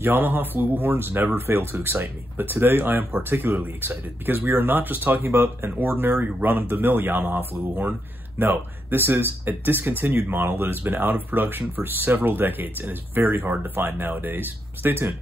Yamaha flugelhorns never fail to excite me, but today I am particularly excited because we are not just talking about an ordinary run-of-the-mill Yamaha flugelhorn. No, this is a discontinued model that has been out of production for several decades and is very hard to find nowadays. Stay tuned.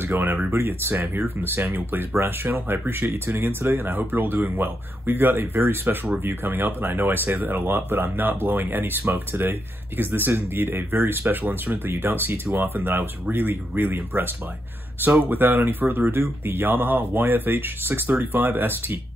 How's it going everybody? It's Sam here from the Samuel Plays Brass channel. I appreciate you tuning in today and I hope you're all doing well. We've got a very special review coming up and I know I say that a lot, but I'm not blowing any smoke today because this is indeed a very special instrument that you don't see too often that I was really, really impressed by. So without any further ado, the Yamaha YFH 635 ST.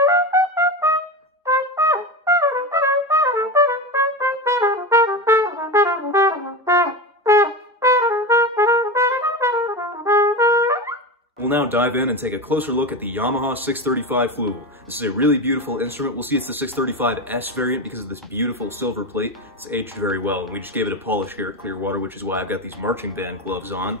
We'll now dive in and take a closer look at the Yamaha 635 Flugel. This is a really beautiful instrument. We'll see it's the 635S variant because of this beautiful silver plate. It's aged very well, and we just gave it a polish here at Clearwater, which is why I've got these marching band gloves on.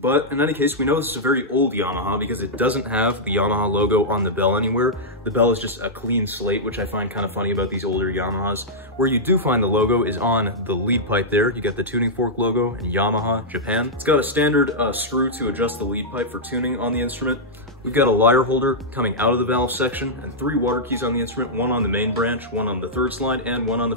But in any case, we know this is a very old Yamaha because it doesn't have the Yamaha logo on the bell anywhere. The bell is just a clean slate, which I find kind of funny about these older Yamahas. Where you do find the logo is on the lead pipe there. You get the tuning fork logo in Yamaha, Japan. It's got a standard uh, screw to adjust the lead pipe for tuning on the instrument. We've got a lyre holder coming out of the valve section and three water keys on the instrument, one on the main branch, one on the third slide, and one on the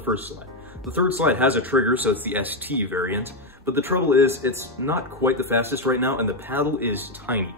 first slide. The third slide has a trigger, so it's the ST variant, but the trouble is it's not quite the fastest right now and the paddle is tiny.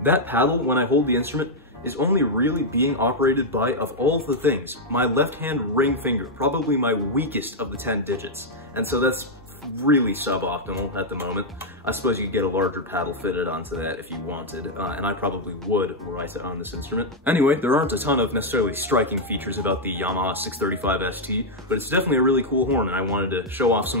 That paddle, when I hold the instrument, is only really being operated by, of all the things, my left hand ring finger, probably my weakest of the 10 digits. And so that's really suboptimal at the moment. I suppose you could get a larger paddle fitted onto that if you wanted, uh, and I probably would were I to own this instrument. Anyway, there aren't a ton of necessarily striking features about the Yamaha 635 ST, but it's definitely a really cool horn and I wanted to show off some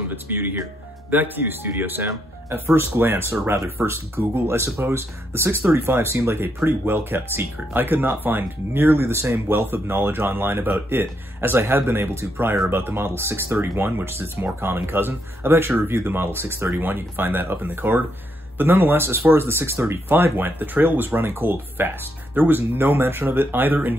of its beauty here. Back to you, Studio Sam. At first glance, or rather first Google, I suppose, the 635 seemed like a pretty well-kept secret. I could not find nearly the same wealth of knowledge online about it as I had been able to prior about the Model 631, which is its more common cousin. I've actually reviewed the Model 631, you can find that up in the card. But nonetheless, as far as the 635 went, the trail was running cold fast. There was no mention of it either in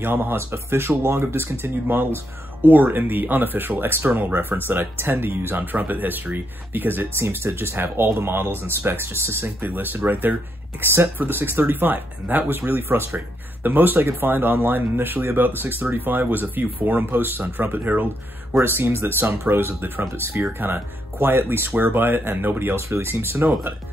Yamaha's official log of discontinued models or in the unofficial external reference that I tend to use on trumpet history because it seems to just have all the models and specs just succinctly listed right there, except for the 635, and that was really frustrating. The most I could find online initially about the 635 was a few forum posts on Trumpet Herald, where it seems that some pros of the trumpet sphere kind of quietly swear by it and nobody else really seems to know about it.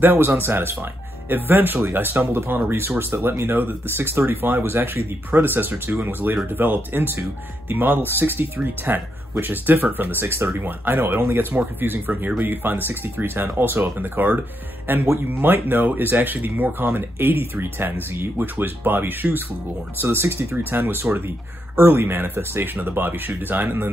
That was unsatisfying. Eventually, I stumbled upon a resource that let me know that the 635 was actually the predecessor to and was later developed into the Model 6310, which is different from the 631. I know, it only gets more confusing from here, but you can find the 6310 also up in the card. And what you might know is actually the more common 8310Z, which was Bobby Shews flugelhorn. So the 6310 was sort of the early manifestation of the Bobby Shew design, and then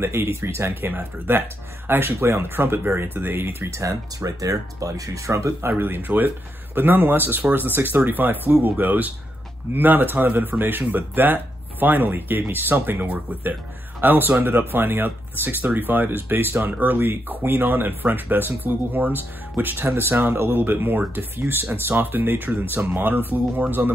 the 8310 came after that. I actually play on the trumpet variant of the 8310. It's right there. It's Bobby Shew's trumpet. I really enjoy it. But nonetheless, as far as the 635 Flugel goes, not a ton of information, but that finally gave me something to work with there. I also ended up finding out that the 635 is based on early Couesnon and French Besson flugelhorns, which tend to sound a little bit more diffuse and soft in nature than some modern flugelhorns on the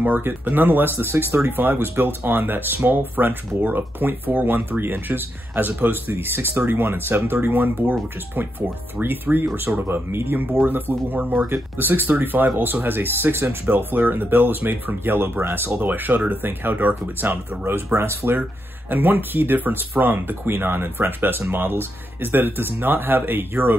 market. But nonetheless, the 635 was built on that small French bore of 0.413 inches, as opposed to the 631 and 731 bore, which is 0.433, or sort of a medium bore in the flugelhorn market. The 635 also has a 6-inch bell flare, and the bell is made from yellow brass, although I shudder to think how dark it would sound with a rose brass flare. And one key difference from the Couesnon and French Besson models is that it does not have a Euro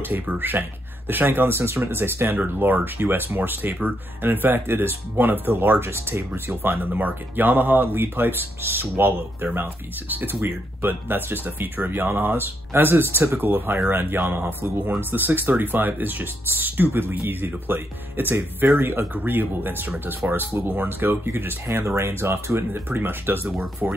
taper shank. The shank on this instrument is a standard large US Morse taper, and in fact it is one of the largest tapers you'll find on the market. Yamaha lead pipes swallow their mouthpieces. It's weird, but that's just a feature of Yamaha's. As is typical of higher end Yamaha flugelhorns, the 635 is just stupidly easy to play. It's a very agreeable instrument as far as flugelhorns go. You can just hand the reins off to it and it pretty much does the work for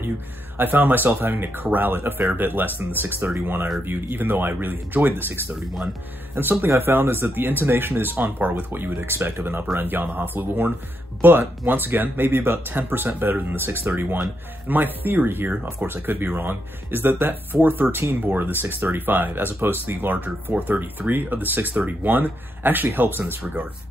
you. I found myself having to corral it a fair bit less than the 631 I reviewed, even though I really enjoyed the 631. And something I found is that the intonation is on par with what you would expect of an upper-end Yamaha flugelhorn, but once again, maybe about 10% better than the 631. And my theory here, of course I could be wrong, is that that 413 bore of the 635, as opposed to the larger 433 of the 631, actually helps in this regard,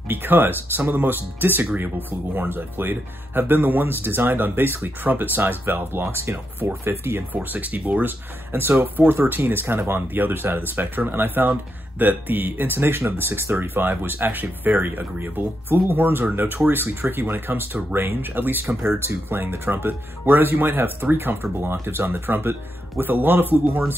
because some of the most disagreeable flugelhorns I've played have been the ones designed on basically trumpet-sized valve blocks, you know, 450 and 460 bores, and so 413 is kind of on the other side of the spectrum, and I found that the intonation of the 635 was actually very agreeable. Flugelhorns are notoriously tricky when it comes to range, at least compared to playing the trumpet, whereas you might have three comfortable octaves on the trumpet, with a lot of flugelhorns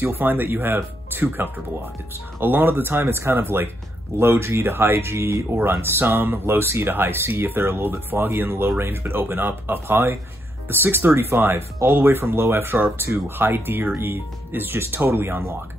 you'll find that you have two comfortable octaves. A lot of the time it's kind of like low G to high G, or on some, low C to high C if they're a little bit foggy in the low range but open up, up high. The 635, all the way from low F sharp to high D or E, is just totally on lock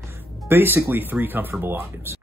basically three comfortable octaves.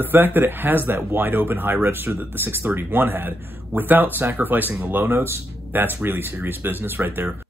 The fact that it has that wide open high register that the 631 had, without sacrificing the low notes, that's really serious business right there.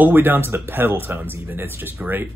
All the way down to the pedal tones even. It's just great.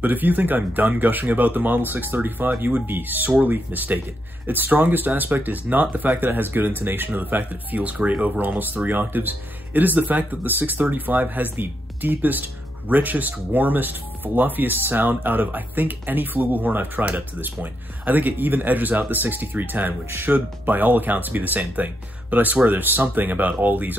But if you think I'm done gushing about the Model 635, you would be sorely mistaken. Its strongest aspect is not the fact that it has good intonation or the fact that it feels great over almost three octaves. It is the fact that the 635 has the deepest, richest, warmest, fluffiest sound out of, I think, any flugelhorn I've tried up to this point. I think it even edges out the 6310, which should, by all accounts, be the same thing. But I swear there's something about all these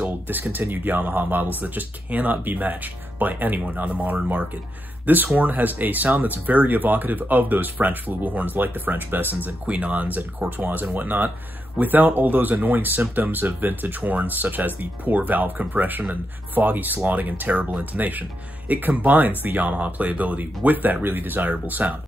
old discontinued Yamaha models that just cannot be matched by anyone on the modern market. This horn has a sound that's very evocative of those French flugelhorns like the French Bessons and Couesnons and Courtois and whatnot, without all those annoying symptoms of vintage horns such as the poor valve compression and foggy slotting and terrible intonation. It combines the Yamaha playability with that really desirable sound.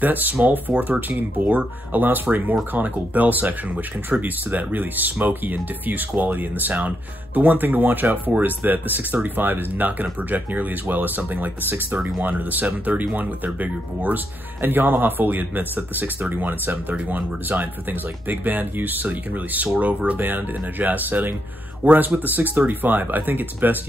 That small 413 bore allows for a more conical bell section, which contributes to that really smoky and diffuse quality in the sound. The one thing to watch out for is that the 635 is not going to project nearly as well as something like the 631 or the 731 with their bigger bores, and Yamaha fully admits that the 631 and 731 were designed for things like big band use so that you can really soar over a band in a jazz setting, Whereas with the 635, I think its best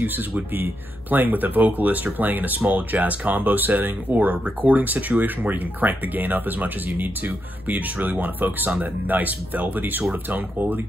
uses would be playing with a vocalist or playing in a small jazz combo setting or a recording situation where you can crank the gain up as much as you need to, but you just really want to focus on that nice velvety sort of tone quality.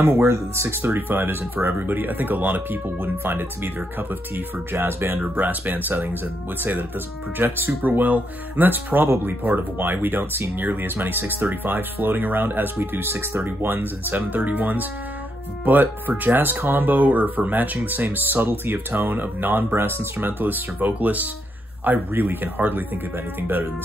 I'm aware that the 635 isn't for everybody. I think a lot of people wouldn't find it to be their cup of tea for jazz band or brass band settings and would say that it doesn't project super well, and that's probably part of why we don't see nearly as many 635s floating around as we do 631s and 731s. But for jazz combo or for matching the same subtlety of tone of non-brass instrumentalists or vocalists, I really can hardly think of anything better than the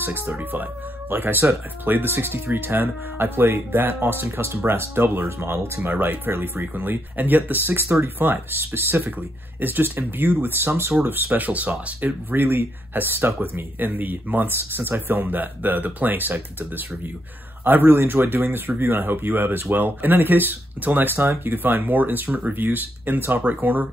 635. Like I said, I've played the 6310, I play that Austin Custom Brass Doublers model to my right fairly frequently, and yet the 635 specifically is just imbued with some sort of special sauce. It really has stuck with me in the months since I filmed that, the, the playing segment of this review. I've really enjoyed doing this review and I hope you have as well. In any case, until next time, you can find more instrument reviews in the top right corner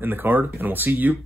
in the card, and we'll see you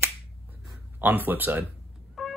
on the flip side.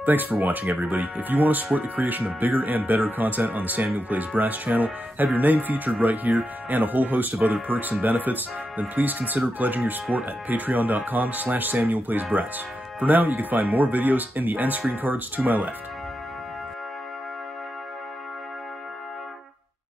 Thanks for watching, everybody. If you want to support the creation of bigger and better content on the Samuel Plays Brass channel, have your name featured right here, and a whole host of other perks and benefits, then please consider pledging your support at patreon.com slash samuelplaysbrass. For now, you can find more videos in the end screen cards to my left.